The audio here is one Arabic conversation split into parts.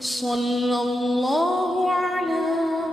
صلى الله على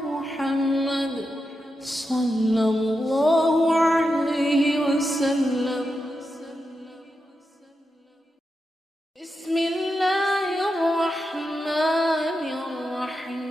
محمد صلى الله عليه وسلم. بسم الله الرحمن الرحيم.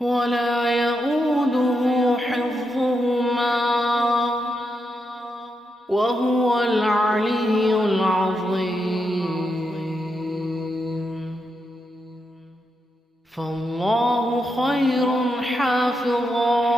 ولا يؤوده حفظهما وهو العلي فالله خير حافظا.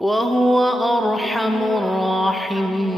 وهو أرحم الراحمين.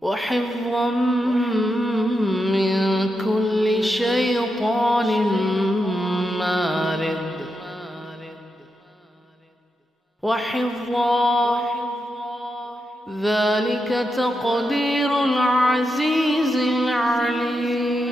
وحفظا من كل شيطان مارد. وحفظا ذلك تقدير العزيز العليم.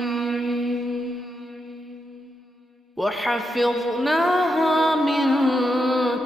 وحفظناها من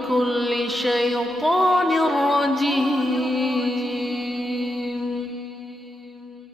كل شيطان رجيم.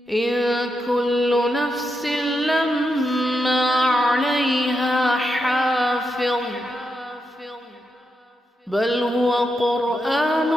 إن كل نفس لما عليها حافظ. بل هو قرآن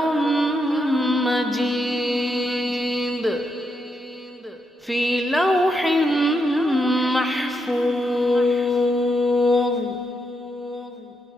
مجيد في لوح محفوظ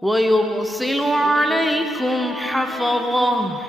ويرسل عليكم حفظه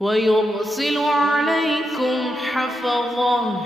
ويرسل عليكم حفظه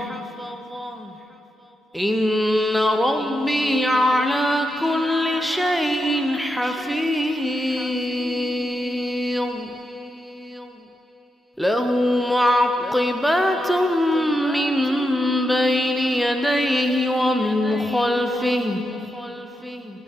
إن ربي على كل شيء حفيظ يديه ومن خلفه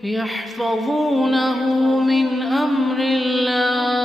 يحفظونه من أمر الله.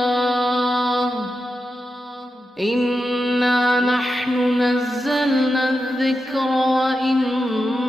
إنا نحن نزلنا الذكر وإنا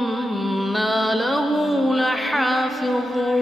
له لحافظون.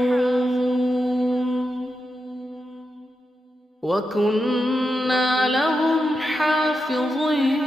وكنا لهم حافظين.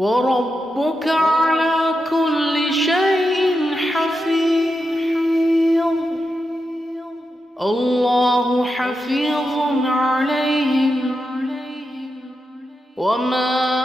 وربك على كل شيء حفيظ. الله حفيظ عليهم. وما